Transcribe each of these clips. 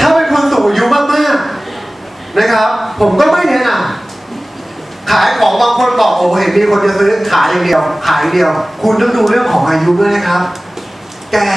ถ้าเป็นคนสูงอายุมากๆนะครับ ผมก็ไม่แนะนำขายของบางคนบอกโอ้เห็นมีคนจะซื้อขายอย่างเดียว ขายอย่างเดียว คุณต้องดูเรื่องของอายุด้วยนะครับ แก่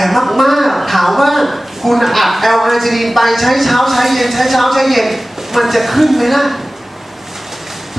มากๆถามว่าคุณอัดแอลอาร์จินีนไปใช้เช้าใช้เย็นใช้เช้าใช้เย็น มันจะขึ้นไหมล่ะ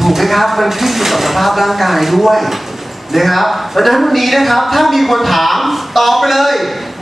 ถูกไหมครับ มันขึ้นอยู่กับสภาพร่างกายด้วยนะครับดังนั้นวันนี้นะครับ ถ้ามีคนถามตอบไปเลย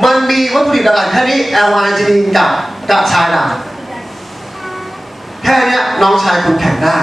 มันมีวัตถุดิบหลักๆแค่นี้แอลอาร์จินีนกับกับชายด่างแค่นี้น้องชายคุณแข่งได้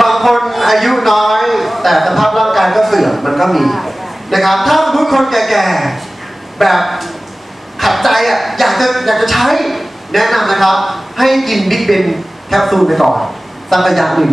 บางคนอายุน้อยแต่สภาพร่างกายก็เสื่อมมันก็มีนะครับ ถ้าสมมติคนแก่ๆ แบบขัดใจอะอยากจะอยากจะใช้แนะนำนะครับ ให้กินบิ๊กเบนแคปซูลไปก่อนสักระยะหนึ่ง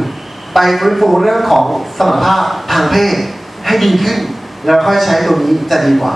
ไปฟื้นฟูเรื่องของสมรรถภาพทางเพศ ให้ดีขึ้น แล้วค่อยใช้ตัวนี้จะดีกว่า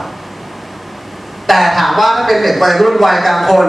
แต่ถามว่าถ้าเป็นเด็กวัยรุ่นวัยกลางคน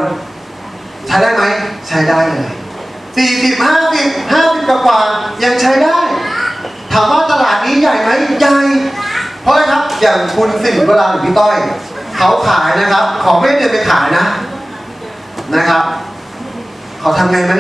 ใช้ได้ไหมใช้ได้เลยสี่สิบห้าสิบห้าสิบกว่ายังใช้ได้ ถามว่าตลาดนี้ใหญ่ไหมใหญ่เพราะอะไรครับอย่างคุณสิริวราหรือพี่ต้อยเขาขายนะครับ ขอไม่ได้เดินไปขายนะนะครับเขาทำไงไหม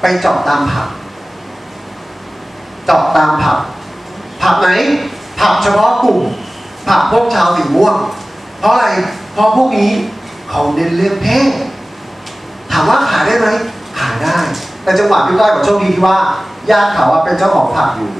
ไปเจาะตามผับเจาะตามผับผับไหน ผับเฉพาะกลุ่ม ผับพวกชาวสีม่วง เพราะอะไร เพราะพวกนี้เขาเน้นเรื่องเพศถามว่าขายได้ไหมขายได้ แต่จังหวะพี่ต้อยกับโชคดีที่ว่าญาติเขาเป็นเจ้าของผับอยู่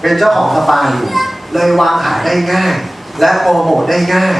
เป็นเจ้าของสปาอยู่ เลยวางขายได้ง่าย และโปรโมทได้ง่าย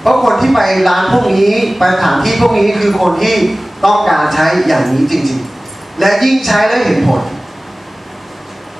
เพราะคนที่ไปร้านพวกนี้ไปสถานที่พวกนี้คือคนที่ต้องการใช้อย่างนี้จริง ๆ และยิ่งใช้แล้วเห็นผล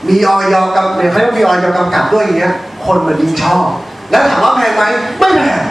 มีออยกำเนี่ยเขาเรียกว่ามีออยกำกับด้วยอย่างเงี้ย คนมันยิ่งชอบ แล้วถามว่าแพงไหมไม่แพง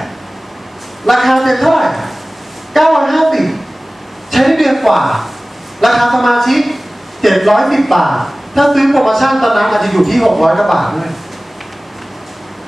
ราคาเต็มเท่าไหร่950ใช้ได้เดือนกว่า ราคาสมาชิก710บาท ถ้าซื้อโปรโมชั่นตอนนั้นอาจจะอยู่ที่600กว่าบาทด้วย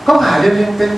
ก็ขายเดือนหนึงเป็น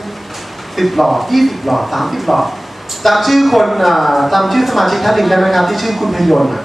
10หลอด20หลอด30หลอดจำชื่อคนอ่าจำชื่อสมาชิกท่านหนึ่งได้ไหมครับที่ชื่อคุณพยนต์อะ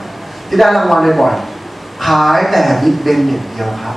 ที่ได้รางวัลบ่อยๆ ขายแต่บิ๊กเบนอย่างเดียวครับ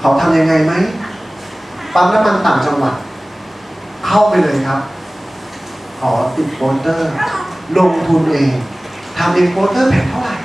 เขาทำยังไงไหมปั๊มน้ำมันต่างจังหวัด เข้าไปเลยครับ ขอติดโปสเตอร์ ลงทุนเองทำเองโปสเตอร์แผ่นเท่าไหร่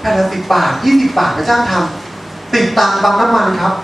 แผ่นละสิบบาทยี่สิบบาทไปจ้างทำติดตามปั๊มน้ำมันครับ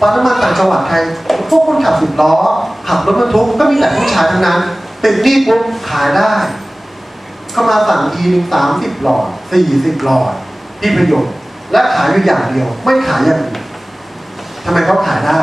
ปั๊มน้ำมันต่างจังหวัดใครพวกคนขับสิบล้อ ขับรถบรรทุกก็มีแต่ผู้ชายทั้งนั้นติดนี่ปุ๊บขายได้เข้ามาสั่งทีหนึงสามสิบหลอดสี่สิบหลอด ที่ประโยชน์ และขายอยู่อย่างเดียว ไม่ขายอย่างอื่นทำไมเขาขายได้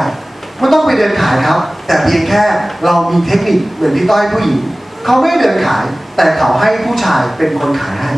ไม่ต้องไปเดินขายครับ แต่เพียงแค่เรามีเทคนิคเหมือนพี่ต้อยผู้หญิงเขาไม่เดินขาย แต่เขาให้ผู้ชายเป็นคนขายให้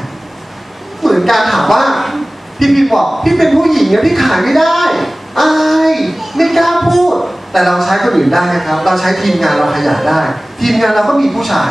เหมือนการถามว่าพี่พี่บอกพี่เป็นผู้หญิงอะพี่ขายไม่ได้อายไม่กล้าพูด แต่เราใช้คนอื่นได้นะครับ เราใช้ทีมงานเราขยายได้ ทีมงานเราก็มีผู้ชาย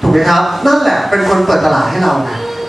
ถูกไหมครับ นั่นแหละเป็นคนเปิดตลาดให้เรา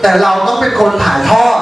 แต่เราต้องเป็นคนถ่ายทอด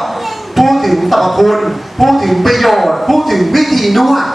งสรรพคุณ พูดถึงประโยชน์ พูดถึงวิธีนวด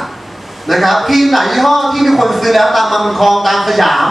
นะครับครีมหลายยี่ห้อที่มีคนซื้อแล้วตามมังคองตามสยาม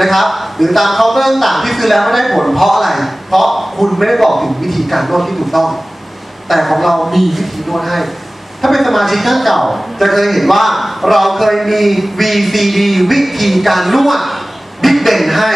นะครับ หรือตามเคาน์เตอร์ต่างที่ซื้อแล้วไม่ได้ผลเพราะอะไร เพราะคุณไม่ได้บอกถึงวิธีการนวดที่ถูกต้อง แต่ของเรามีวิธีนวดให้ ถ้าเป็นสมาชิกท่านเก่า จะเคยเห็นว่าเราเคยมี VCD วิธีการนวดบิ๊กเบนให้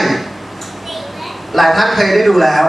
หลายท่านเคยได้ดูแล้ว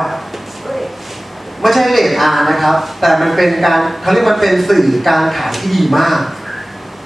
ไม่ใช่เลทอานะครับ แต่มันเป็นการเขาเรียกมันเป็นสื่อการขายที่ดีมาก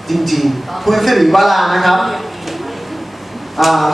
จริงๆคุณสิริวรานะครับ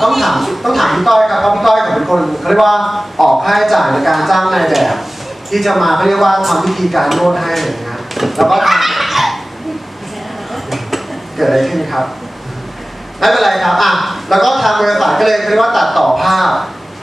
ต้องถามต้องถามพี่ต้อยครับเพราะพี่ต้อยเขาเป็นคนเขาเรียกว่าออกค่าใช้จ่ายในการจ้างนายแบบที่จะมาเขาเรียกว่าทำวิธีการนวดให้อะไรอย่างเงี้ยแล้วก็ทำเกิดอะไรขึ้นครับไม่เป็นไรครับอะแล้วก็ทางบริษัทก็เลยเขาเรียกว่าตัดต่อภาพ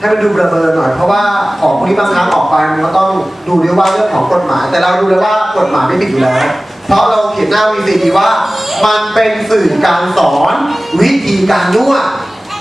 ให้มันดูเบลอๆหน่อย เพราะว่าของพวกนี้บางครั้งออกไปมันก็ต้องดูด้วยว่าเรื่องของกฎหมาย แต่เราดูเลยว่ากฎหมายไม่ผิดอยู่แล้ว เพราะเราเขียนหน้า VCD ว่า มันเป็นสื่อการสอนวิธีการนวด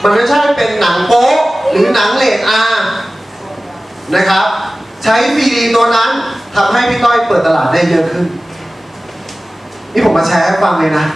มันไม่ใช่เป็นหนังโป๊หรือหนังเลดอานะครับ ใช้ซีดีตัวนั้นทำให้พี่ต้อยเปิดตลาดได้เยอะขึ้น นี่ผมมาแชร์ให้ฟังเลยนะ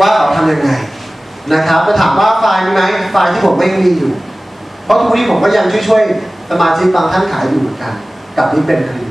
ว่าเขาทำยังไงนะครับจะถามว่าไฟล์มีไหมไฟล์ที่ผมไม่มีอยู่ เพราะทุกวันนี้ผมก็ยังช่วยๆสมาชิกบางท่านขายอยู่เหมือนกัน กับนี่เป็นครีม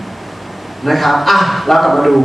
นะครับอะเรากลับมาดู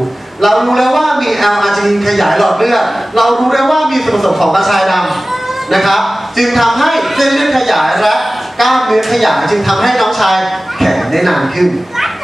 เรารู้แล้วว่ามีแอลอาร์จินินขยายหลอดเลือดเรารู้แล้วว่ามีส่วนผสมของกระชายดำนะครับ จึงทำให้เส้นเลือดขยายและกล้ามเนื้อขยายจึงทำให้น้องชายแข็งได้นานขึ้น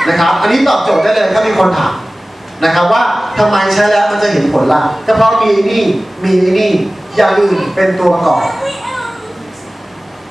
นะครับ อันนี้ตอบโจทย์ได้เลยถ้ามีคนถามนะครับว่าทำไมใช้แล้วมันจะเห็นผลล่ะก็เพราะมีนี่มีนี่อย่างอื่นเป็นตัวประกอบ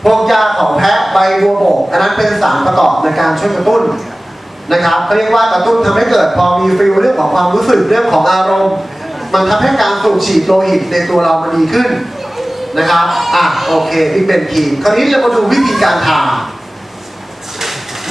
พวกยาของแพะใบบัวบกอันนั้นเป็นสารประกอบในการช่วยกระตุ้นนะครับเขาเรียกว่ากระตุ้นทำให้เกิดพอมีฟิลเรื่องของความรู้สึกเรื่องของอารมณ์ มันทำให้การสูบฉีดโลหิตในตัวเรามันดีขึ้นนะครับอะโอเคนี่เป็นทีมคราวนี้เรามาดูวิธีการทา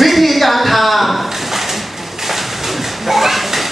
วิธีการทา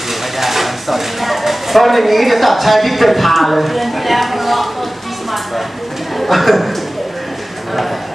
อยู่ไม่ได้มันสดตอนอย่างนี้จะจับชายพริกเป็นทาเลย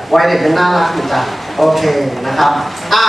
เดือนที่แล้วมันเลาะต้นคริสต์มาสนะวัยเด็กยังน่ารักอยู่จ้ะโอเคนะครับอะ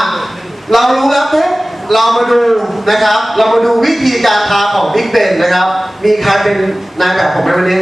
เรารู้แล้วปุ๊บเรามาดูนะครับ เรามาดูวิธีการทาของบิ๊กเบนนะครับ มีใครเป็นนายแบบผมไหมวันนี้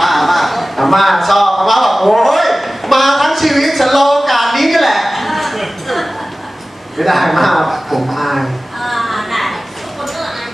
มามาอาม่าชอบอาม่าบอกโอ้ยมาทั้งชีวิตฉันรอโอกาสนี้นี่แหละ ไม่ได้อามาผมอาย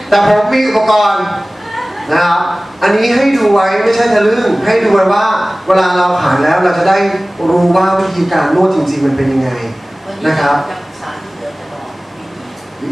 แต่ผมมีอุปกรณ์ นะครับอันนี้ให้ดูไว้ไม่ใช่ทะลึ่ง ให้ดูไว้ว่าเวลาเราผ่านแล้วเราจะได้รู้ว่าวิธีการนวดจริง ๆ มันเป็นยังไงนะครับ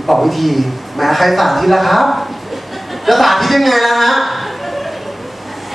บอกวิธีแหม้ใครสาธิตแล้วครับจะสาธิตยังไงนะฮะ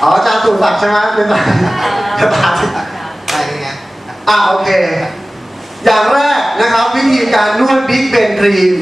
อ๋ออาจารย์สุศักดิ์ใช่ไหมเป็นสาธิตจะสาธิตใช่ไงอะโอเค อย่างแรกนะครับ วิธีการนวดบิ๊กเบนครีม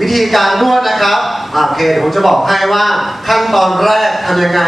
วิธีการนวดนะครับอะ โอเคเดี๋ยวผมจะบอกให้ว่าขั้นตอนแรกทำยังไง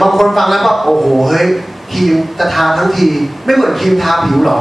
บางคนฟังแล้วก็โอ้โหเฮ้ยครีมจะทาทั้งที ไม่เหมือนครีมทาผิวหรอ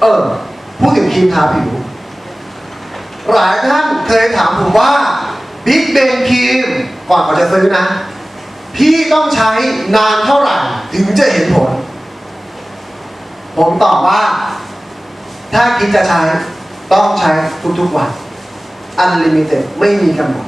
เออพูดถึงครีมทาผิว หลายท่านเคยถามผมว่าบิ๊กเบนครีมก่อนเขาจะซื้อนะ พี่ต้องใช้นานเท่าไหร่ถึงจะเห็นผล ผมตอบว่า ถ้าคิดจะใช้ต้องใช้ทุกๆวัน unlimited ไม่มีกำหนด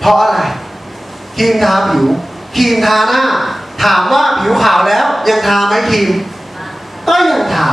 เพราะอะไรครีมทาผิวครีมทาหน้า ถามว่าผิวขาวแล้ว ยังทาไหมครีม ก็ยังทา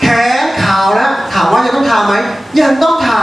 แขนขาวแล้วถามว่ายังต้องทาไหมยังต้องทา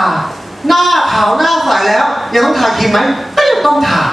หน้าขาวหน้าใสแล้ว ยังต้องทาครีมไหมก็ยังต้องทา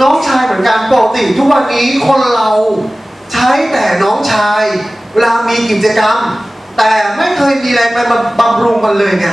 น้องชายเหมือนกันปกติทุกวันนี้คนเราใช้แต่น้องชาย เวลามีกิจกรรม แต่ไม่เคยมีแรงไปมาบำรุงมันเลยไง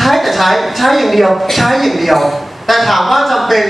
ใช้แต่ใช้ใช้อย่างเดียว ใช้อย่างเดียว แต่ถามว่าจำเป็น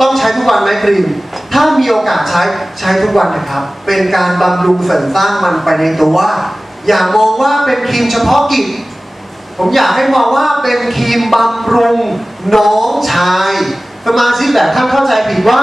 ต้องใช้ทุกวันไหมครีม ถ้ามีโอกาสใช้ใช้ทุกวันนะครับ เป็นการบำรุงเสริมสร้างมันไปในตัว อย่ามองว่าเป็นครีมเฉพาะกิจ ผมอยากให้มองว่าเป็นครีมบำรุงน้องชายสมาชิกแบบท่านเข้าใจผิดว่า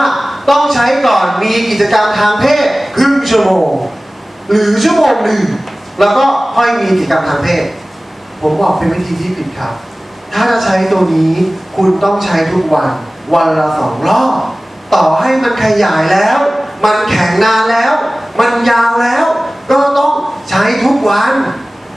ต้องใช้ก่อนมีกิจกรรมทางเพศครึ่งชั่วโมง หรือชั่วโมงหนึ่งแล้วก็ค่อยมีกิจกรรมทางเพศ ผมบอกเป็นวิธีที่ผิดครับ ถ้าจะใช้ตัวนี้คุณต้องใช้ทุกวัน วันละสองรอบ ต่อให้มันขยายแล้ว มันแข็งนานแล้ว มันยาวแล้ว ก็ต้องใช้ทุกวัน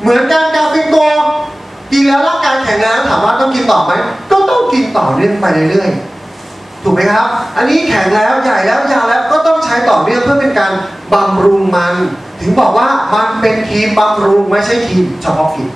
เหมือนการกาฟินตัวกินแล้วร่างกายแข็งแรงถามว่าต้องกินต่อไหมก็ต้องกินต่อเนื่องไปเรื่อยๆถูกไหมครับ อันนี้แข็งแล้วใหญ่แล้วยาวแล้วก็ต้องใช้ต่อเนื่องเพื่อเป็นการบำรุงมัน ถึงบอกว่ามันเป็นครีมบำรุงไม่ใช่ครีมเฉพาะกิจ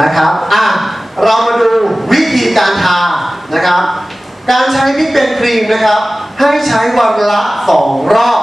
นะครับอะเรามาดูวิธีการทานะครับ การใช้ที่เป็นครีมนะครับ ให้ใช้วันละสองรอบ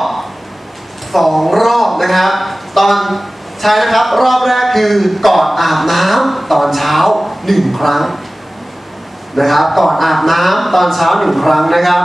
สองรอบนะครับ ตอนใช้นะครับรอบแรกคือก่อนอาบน้ำตอนเช้าหนึ่งครั้งนะครับ ก่อนอาบน้ำตอนเช้าหนึ่งครั้งนะครับ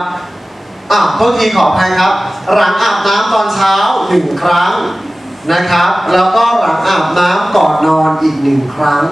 อะโทษทีขออภัยครับ หลังอาบน้ำตอนเช้าหนึ่งครั้ง นะครับ แล้วก็หลังอาบน้ำก่อนนอนอีกหนึ่งครั้ง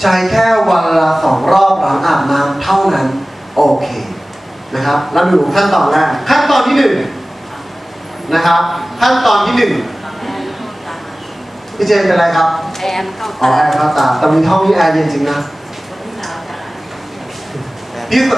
ใช้แค่วันละสองรอบหลังอาบน้ำเท่านั้น โอเคนะครับเราดูขั้นตอนแรกขั้นตอนที่หนึ่งนะครับ ขั้นตอนที่หนึ่งพี่เจนเป็นไรครับแอนเข้าอ๋อตาแอร์เข้าตาแต่มีห้องนี้แอร์เย็นจริงนะพี่สุ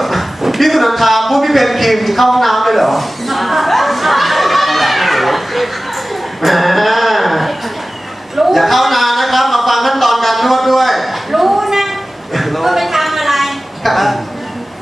พี่สุนันทาพูดพี่เป็นครีมเข้าห้องน้ำเลยเหรอแหม รู้ อย่าเข้านานนะครับ มาฟังขั้นตอนการนวดด้วย รู้นะว่าไปทำอะไร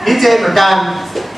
พี่ เจนเหมือนกัน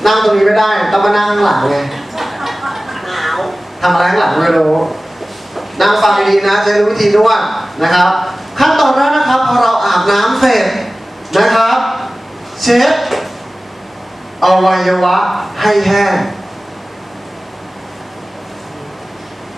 นั่งตรงนี้ไม่ได้ต้องมานั่งข้างหลังไงหนาวทำอะไรข้างหลังไม่รู้นั่งฟังดีๆนะจะรู้วิธีนวดนะครับ ขั้นตอนแรกนะครับพอเราอาบน้ำเสร็จนะครับ เช็ดอวัยวะให้แห้ง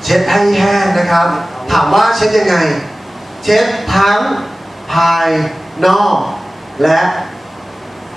เช็ดให้แห้งนะครับ ถามว่าเช็ดยังไง เช็ดทั้งภายนอกและ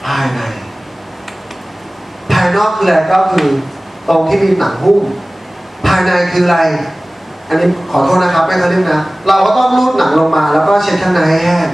ภายในภายนอกคืออะไรก็คือตรงที่มีหนังหุ้ม ภายในคืออะไร อันนี้ขอโทษนะครับไม่เทะลึ่งนะ เราก็ต้องรูดหนังลงมาแล้วก็เช็ดข้างในให้แห้ง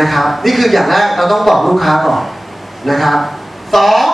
นะครับ นี่คืออย่างแรกเราต้องบอกลูกค้าก่อนนะครับสอง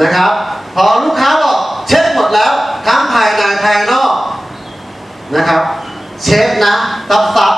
นะครับ พอลูกค้าบอกเช็ดหมดแล้วทั้งภายในภายนอกนะครับ เช็ดนะซับซับ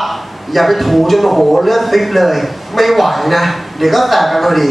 อย่าไปถูจนโอ้โหเลือดซิบเลย ไม่ไหวนะ เดี๋ยวก็แตกกันพอดี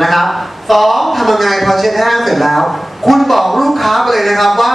นะครับสองทำยังไงพอเช็ดแห้งเสร็จแล้ว คุณบอกลูกค้าไปเลยนะครับว่า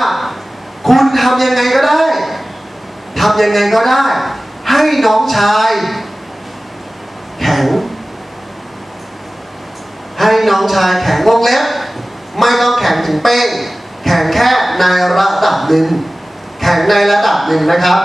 คุณทำยังไงก็ได้ทำยังไงก็ได้ ให้น้องชาย แข็ง ให้น้องชายแข็งวงเล็บไม่ต้องแข็งถึงเป้ง แข็งแค่ในระดับหนึ่งแข็งในระดับหนึ่งนะครับ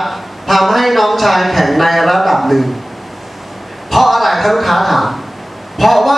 ทำให้น้องชายแข็งในระดับหนึ่งเพราะอะไรถ้านลูกค้าถาม เพราะว่า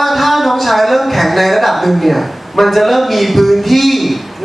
เริ่มแข็งในระดับหนึ่งเนี่ย มันจะเริ่มมีพื้นที่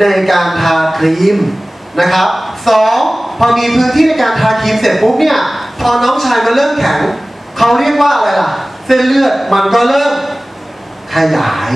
ในการทาครีมนะครับสองพอมีพื้นที่ในการทาครีมเสร็จปุ๊บเนี่ยพอน้องชายมันเริ่มแข็งเขาเรียกว่าอะไรล่ะ เส้นเลือดมันก็เริ่มขยาย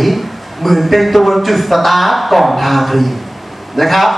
เหมือนเป็นตัวจุดสตาร์ทก่อนทาครีมนะครับ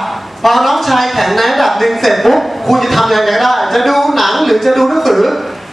พอน้องชายแข็งในระดับหนึ่งเสร็จปุ๊บคุณจะทำยังไงได้ จะดูหนังหรือจะดูหนังสือ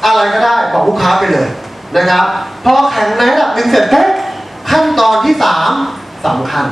อะไรก็ได้บอกลูกค้าไปเลยนะครับ พอแข็งในระดับหนึ่งเสร็จปุ๊บ ขั้นตอนที่สามสำคัญ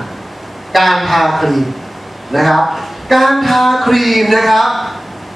การทาครีมนะครับ การทาครีมนะครับ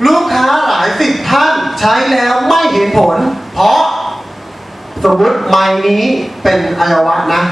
ลูกค้าหลายสิบท่านใช้แล้วไม่เห็นผล เพราะสมมติไม้นี้เป็นอวัยวะนะ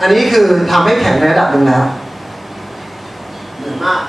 อันนี้คือทำให้แข็งในระดับหนึ่งแล้วเหนื่อยมาก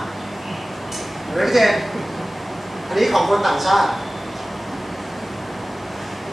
เหนื่อยพี่เจนอันนี้ของคนต่างชาติ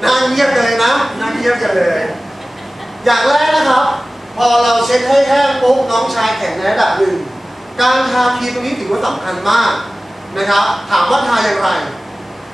นั่งเงียบกันเลยนะนั่งเงียบกันเลย อย่างแรกนะครับ พอเราเช็ดให้แห้งปุ๊บน้องชายแข็งในระดับหนึ่ง การทาครีมตรงนี้ถือว่าสำคัญมากนะครับ ถามว่าทาอย่างไร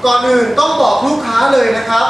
ก่อนอื่นต้องบอกลูกค้าเลยนะครับ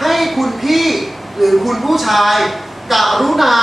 ให้คุณพี่หรือคุณผู้ชายกรุณา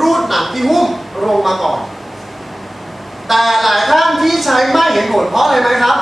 รูดหนังที่หุ้มลงมาก่อน แต่หลายท่านที่ใช้ไม่เห็นผลเพราะอะไรไหมครับ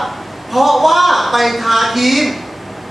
เพราะว่าไปทาครีม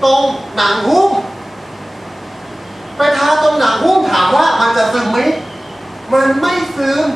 ตรงหนังหุ้ม ไปทาตรงหนังหุ้มถามว่ามันจะซึมไหมมันไม่ซึม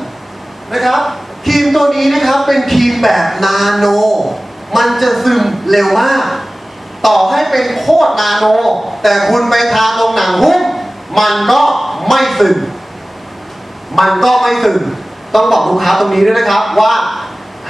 นะครับครีมตัวนี้นะครับเป็นครีมแบบนาโน มันจะซึมเร็วมาก ต่อให้เป็นโคตรนาโน แต่คุณไปทาตรงหนังหุ้มมันก็ไม่ซึมมันก็ไม่ซึมต้องบอกลูกค้าตรงนี้ด้วยนะครับว่า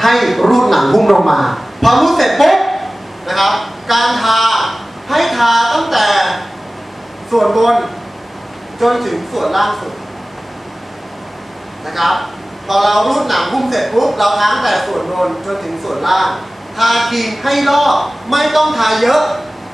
ให้รูดหนังหุ้มลงมา พอรูดเสร็จปุ๊บนะครับ การทาให้ทาตั้งแต่ส่วนบน จนถึงส่วนล่างสุดนะครับพอเรารูดหนังหุ้มเสร็จปุ๊บเราทาตั้งแต่ส่วนบนจนถึงส่วนล่าง ทาครีมให้รอบไม่ต้องทาเยอะ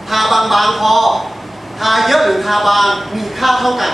ทาบางๆพอ ทาเยอะหรือทาบางมีค่าเท่ากัน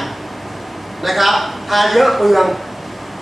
นะครับ ทาเยอะเปลือง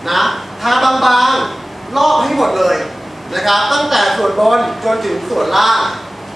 นะทาบางๆรอบให้หมดเลยนะครับ ตั้งแต่ส่วนบนจนถึงส่วนล่าง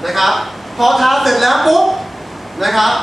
นะครับ พอทาเสร็จแล้วปุ๊บนะครับ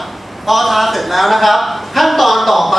พอทาเสร็จแล้วนะครับขั้นตอนต่อไป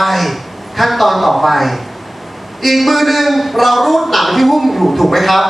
ขั้นตอนต่อไป อีกมือหนึ่งเรารูดหนังที่หุ้มอยู่ถูกไหมครับ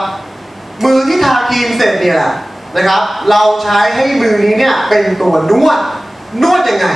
มือที่ทาครีมเสร็จเนี่ยแหละนะครับ เราใช้ให้มือนี้เนี่ยเป็นตัวนวด นวดยังไง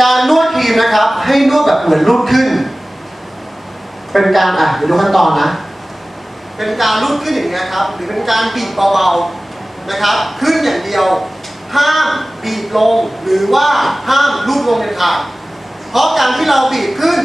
การนวดครีมนะครับ ให้นวดแบบเหมือนรูดขึ้น เป็นการอะเดี๋ยวดูขั้นตอนนะ เป็นการรูดขึ้นอย่างเงี้ยครับ หรือเป็นการบีบเบาๆนะครับ ขึ้นอย่างเดียวห้ามบีบลงหรือว่าห้ามรูดลงเป็นขาดเพราะการที่เราบีบขึ้น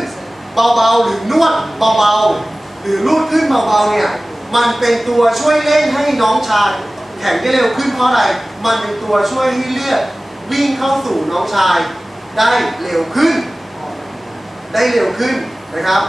เบาๆ หรือนวดเบาๆ หรือรูดขึ้นเบาๆเนี่ย มันเป็นตัวช่วยเร่งให้น้องชายแข็งได้เร็วขึ้นเพราะอะไร มันเป็นตัวช่วยให้เลือดวิ่งเข้าสู่น้องชายได้เร็วขึ้น ได้เร็วขึ้นนะครับ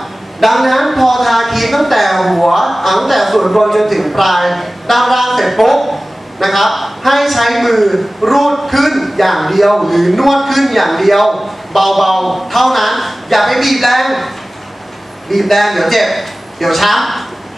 ดังนั้นพอทาครีมตั้งแต่หัวตั้งแต่ส่วนบนจนถึงปลายด้านล่างเสร็จปุ๊บนะครับ ให้ใช้มือรูดขึ้นอย่างเดียว หรือนวดขึ้นอย่างเดียว เบาๆ เท่านั้น อย่าไปบีบแรง บีบแรงเดี๋ยวเจ็บ เดี๋ยวช้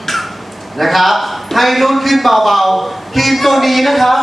ำนะครับ ให้รูดขึ้นเบาๆครีมตัวนี้นะครับ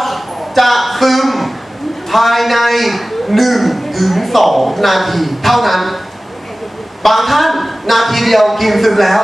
จะซึมภายใน1ถึง2นาทีเท่านั้น บางท่านนาทีเดียวครีมซึมแล้ว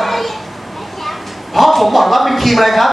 เพราะผมบอกว่าเป็นครีมอะไรครับ